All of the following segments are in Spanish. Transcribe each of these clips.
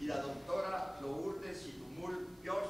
y la doctora Lourdes Chitumul Pior,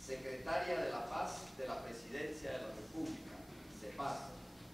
secretaria de la Paz de la Presidencia de la República, CEPAS,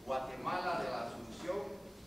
Guatemala de la Asunción,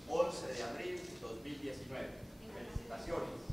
11 de abril 2019. Felicitaciones.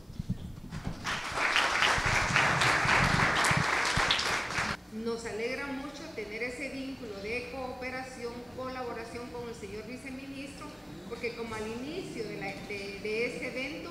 Nos alegra mucho tener ese vínculo de cooperación, colaboración con el señor viceministro, porque como al inicio de, este evento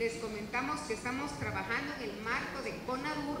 les comentamos que estamos trabajando en el marco de CONADUR,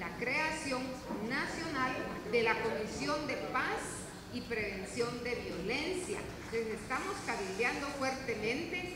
la creación nacional de la Comisión de Paz y Prevención de Violencia. Entonces estamos cabildeando fuertemente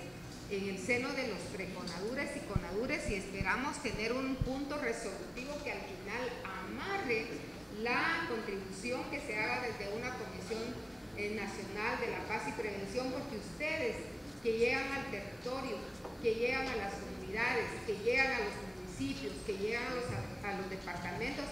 en el seno de los preconadures y conadures y esperamos tener un punto resolutivo que al final amarre la contribución que se haga desde una Comisión eh, Nacional de la Paz y Prevención, porque ustedes que llegan al territorio, que llegan a las comunidades, que llegan a los municipios, que llegan a los, departamentos,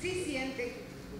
sí sienten,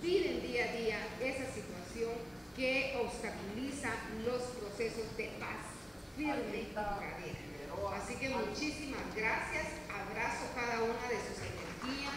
viven día a día esa situación que obstaculiza los procesos de paz firme y. Así que muchísimas gracias, abrazo cada una de sus energías,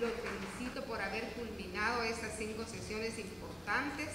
los felicito por haber culminado estas cinco sesiones importantes.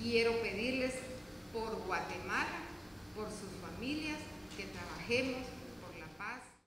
Quiero pedirles por Guatemala, por sus familias, que trabajemos